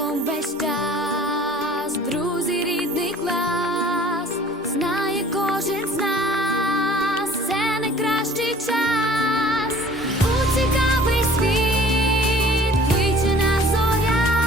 разом весь час, друзі, рідний клас, знає кожен з нас, це найкращий час. У цікавий світ вичина зоря.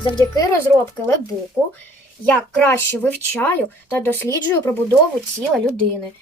Завдяки розробки лебуку я краще вивчаю та досліджую пробудову тіла людини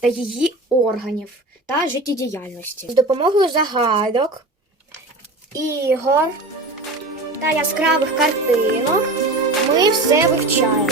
та її органів та життєдіяльності. З допомогою загадок, ігор та яскравих картинок ми все вивчаємо.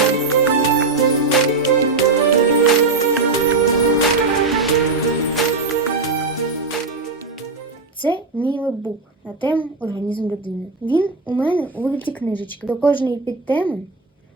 Це мій лебук на тему організм людини. Він у мене у вигляді книжечки. До кожної підтеми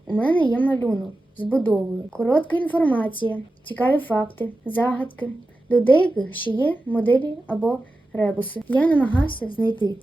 у мене є малюнок з будовою, коротка інформація, цікаві факти, загадки. До деяких ще є моделі або ребуси. Я намагався знайти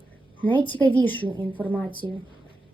найцікавішу інформацію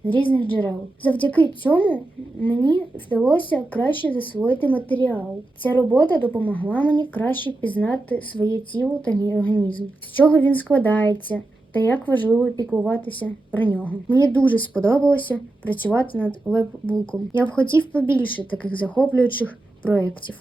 з різних джерел. Завдяки цьому мені вдалося краще засвоїти матеріал. Ця робота допомогла мені краще пізнати своє тіло та мій організм, з чого він складається. Та як важливо піклуватися про нього. Мені дуже сподобалося працювати над веббуком. Я б хотів побільше таких захоплюючих проєктів.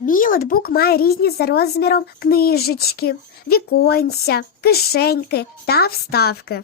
Мій летбук має різні за розміром книжечки, віконця, кишеньки та вставки.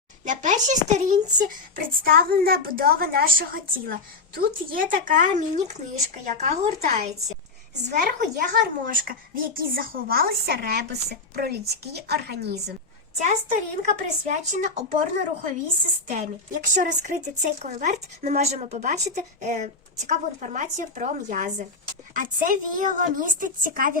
На першій сторінці представлена будова нашого тіла. Тут є така міні-книжка, яка гортається. Зверху є гармошка, в якій заховалися ребуси про людський організм. Ця сторінка присвячена опорно-руховій системі. Якщо розкрити цей конверт, ми можемо побачити е, цікаву інформацію про м'язи. А це віяло містить цікаві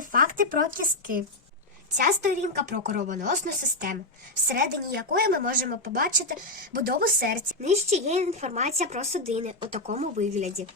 факти про кістки. Ця сторінка про кровоносну систему, всередині якої ми можемо побачити будову серця. Нижче є інформація про судини у такому вигляді.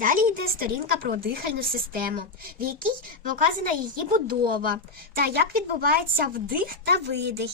Далі йде сторінка про дихальну систему, в якій показана її будова та як відбувається вдих та видих.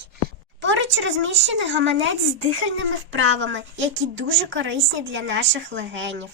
Поруч розміщений гаманець з дихальними вправами, які дуже корисні для наших легенів.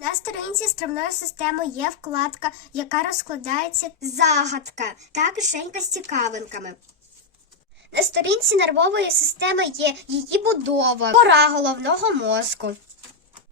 На сторінці стравної системи є вкладка, яка розкладається загадка та кишенька з цікавинками. На сторінці нервової системи є її будова, кора головного мозку.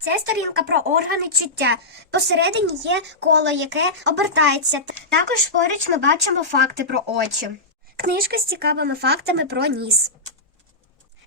Це сторінка про органи чуття. Посередині є коло, яке обертається. Також поруч ми бачимо факти про очі. Книжка з цікавими фактами про ніс.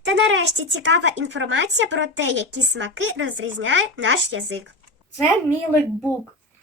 Та нарешті цікава інформація про те, які смаки розрізняє наш язик. Це мій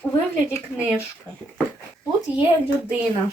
у вигляді книжки. Тут є людина.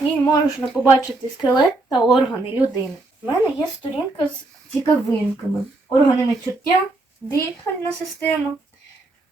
В ній можна побачити скелет та органи людини. У мене є сторінка з цікавинками. Органи чуття, дихальна система,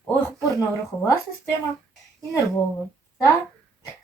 опорно-рухова система і нервова та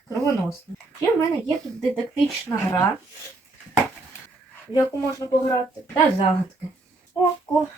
кровоносна. Ще в мене є тут дидактична гра, в яку можна пограти, та загадки. Око,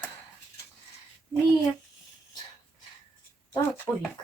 вія та.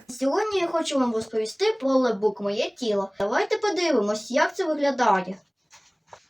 Сьогодні я хочу вам розповісти про лебук Моє тіло. Давайте подивимось, як це виглядає.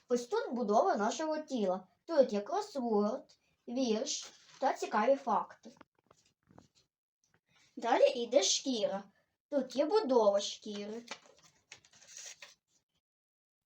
Ось тут будова нашого тіла. Тут є кросворд, вірш та цікаві факти. Далі йде шкіра. Тут є будова шкіри.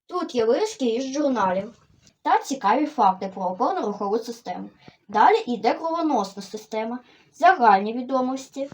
Тут є вирізки із журналів та цікаві факти про опорно-рухову систему. Далі йде кровоносна система, загальні відомості,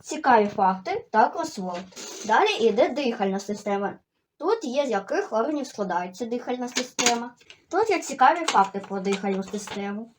цікаві факти та кросворд. Далі йде дихальна система. Тут є з яких органів складається дихальна система. Тут є цікаві факти про дихальну систему.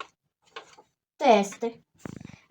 Тести.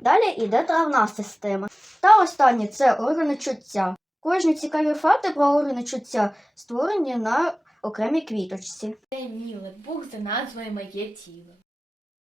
Далі йде травна система. Та останнє це органи чуття. Кожні цікаві факти про органи чуття створені на окремій квіточці. Це мій лепбук за назвою Моє тіло.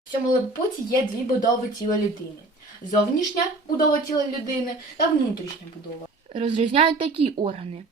В цьому лепбуці є дві будови тіла людини: зовнішня будова тіла людини та внутрішня будова. Розрізняють такі органи: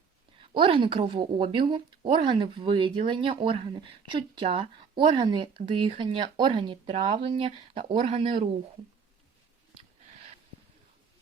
органи кровообігу, органи виділення, органи чуття, органи дихання, органи травлення та органи руху.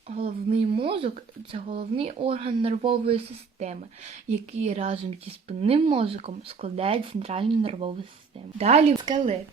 Головний мозок це головний орган нервової системи, який разом зі спинним мозоком складає центральну нервову систему. Далі скелет.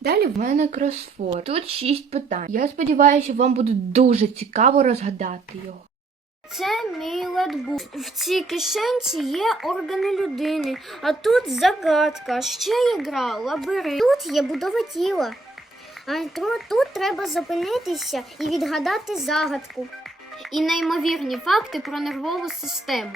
Далі в мене кросфорд. Тут шість питань. Я сподіваюся, вам буде дуже цікаво розгадати його. Це мій летбук. В цій кишенці є органи людини, а тут загадка, ще є гра, лабіринт. Тут є будова тіла. А тут треба зупинитися і відгадати загадку. і неймовірні факти про нервову систему.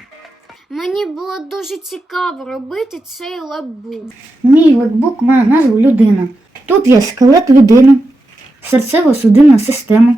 Мені було дуже цікаво робити цей лаббук. Мій летбук має назву людина. Тут є скелет людини, серцево-судинна система,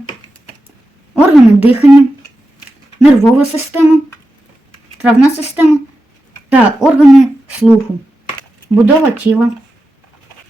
органи дихання, нервова система, травна система та органи слуху, будова тіла.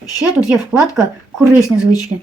Ще тут є вкладка корисні звички,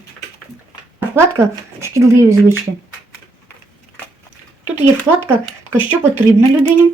вкладка шкідливі звички. Тут є вкладка, що потрібно людині.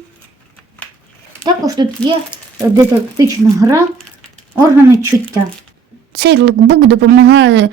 Також тут є детектична гра органи чуття. Цей лукбук допомагає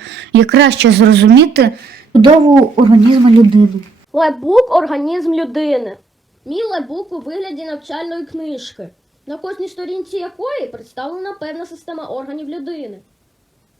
краще зрозуміти будову організму людини. Лайбук організм людини. Мій лайбук у вигляді навчальної книжки, на кожній сторінці якої представлена певна система органів людини.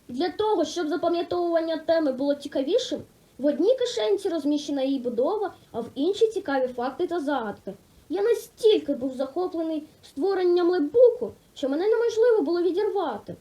Для того, щоб запам'ятовування теми було цікавішим, в одній кишенці розміщена її будова, а в іншій цікаві факти та загадки. Я настільки був захоплений створенням лайбуку, що мене неможливо було відірвати.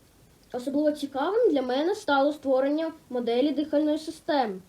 Особливо цікавим для мене стало створення моделі дихальної системи.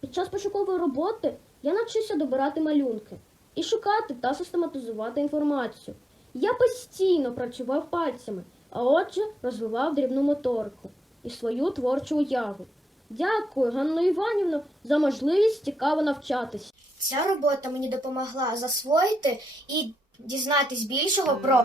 Під час пошукової роботи я навчився добирати малюнки і шукати та систематизувати інформацію. Я постійно працював пальцями, а отже, розвивав дрібну моторику і свою творчу уяву. Дякую, Ганно Іванівно, за можливість цікаво навчатись. Ця робота мені допомогла засвоїти і дізнатись більшого про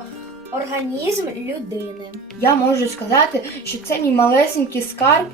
організм людини. Я можу сказати, що це мій малесенький скарб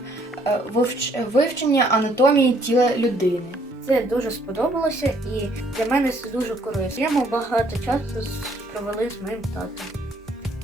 е, вивч- вивчення анатомії тіла людини. Це дуже сподобалося і для мене це дуже корисно. Я багато часу провели з моїм татом.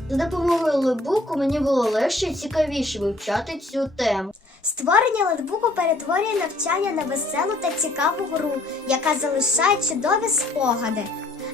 За допомогою лебуку мені було легше і цікавіше вивчати цю тему. Створення летбуку перетворює навчання на веселу та цікаву гру, яка залишає чудові спогади.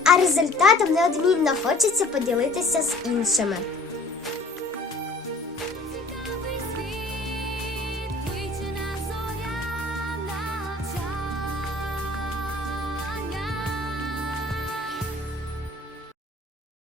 А результатом неодмінно хочеться поділитися з іншими.